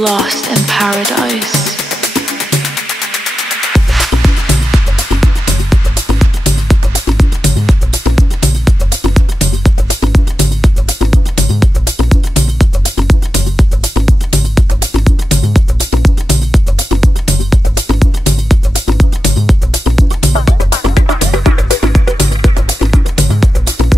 lost in paradise.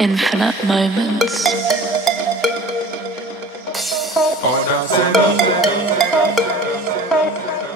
Infinite moments.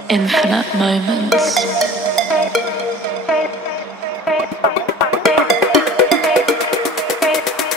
Infinite moments.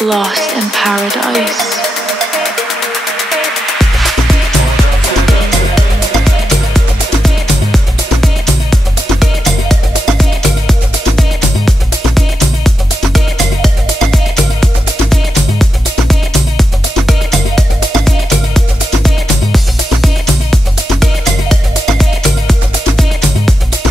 Lost in paradise.